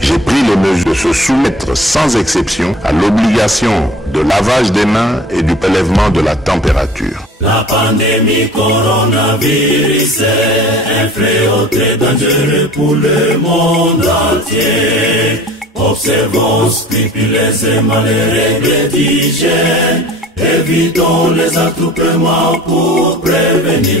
J'ai pris les mesures de se soumettre sans exception à l'obligation de lavage des mains et du prélèvement de la température. La pandémie coronavirus est un fléau très dangereux pour le monde entier. Observons scrupuleusement les règles d'hygiène. Évitons les attroupements pour prévenir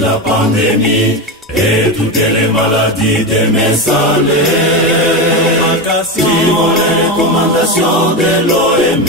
la pandémie et toutes les maladies des mains salées. Suivons les recommandations de l'OMS.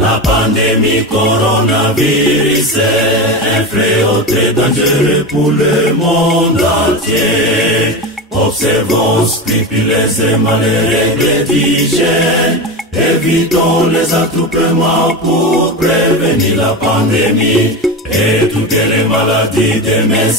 La pandémie coronavirus est un fléau très dangereux pour le monde entier. Observons scrupuleusement les règles d'hygiène. Évitons les attroupements pour prévenir la pandémie et toutes les maladies des mains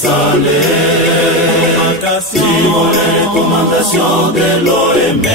recomendations. Suivons les recommandations de l'OMS.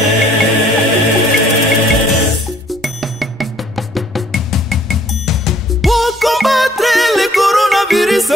Pour combattre le coronavirus,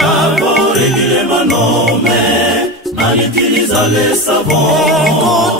avant régulièrement nommé, mal utilise les savons.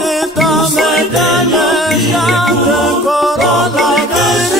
Écoutez ta médaille, j'ai le coronavirus.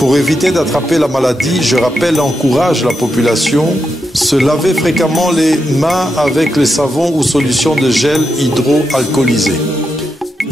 Pour éviter d'attraper la maladie, je rappelle encourage la population se laver fréquemment les mains avec les savons ou solutions de gel hydroalcoolisé.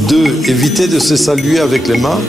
2. Éviter de se saluer avec les mains.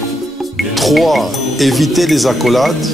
3. Éviter les accolades.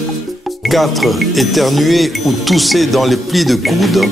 4. Éternuer ou tousser dans les plis de coude.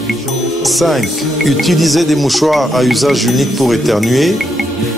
5. Utiliser des mouchoirs à usage unique pour éternuer.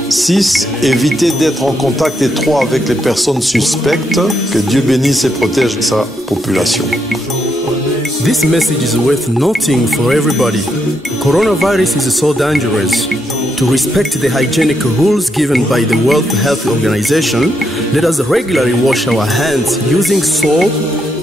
6. Éviter d'être en contact étroit avec les personnes suspectes. Que Dieu bénisse et protège sa population. This message is worth noting for everybody. Coronavirus is so dangerous. To respect the hygienic rules given by the World Health Organization, let us regularly wash our hands using soap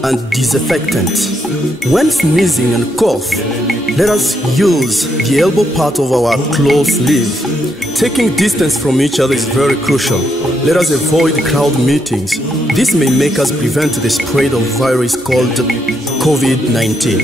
and disinfectant. When sneezing and cough, let us use the elbow part of our closed sleeve. Taking distance from each other is very crucial. Let us avoid crowd meetings. This may make us prevent the spread of virus called COVID-19.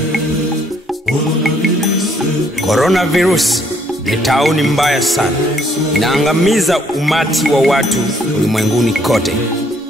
Coronavirus ni tauni mbaya sana, inaangamiza umati wa watu ulimwenguni kote.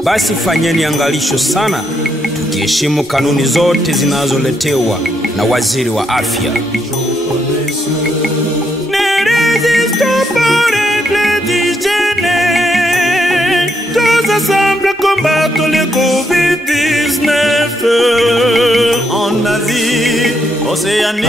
Basi fanyeni angalisho sana, tukiheshimu kanuni zote zinazoletewa na waziri wa afya. Résistons pas aux règles d'hygiène. Tous ensemble combattre le Covid-19. En Asie, Océanie,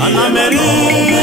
en Utilisons le Amérique.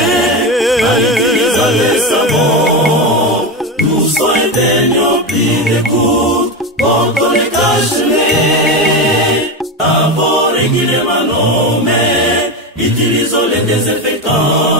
Nous soins éteignons plis de coude contre les cache-nez. Lavons régulièrement mains. Utilisons les désinfectants.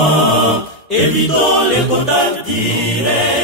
Évitons les contacts directs.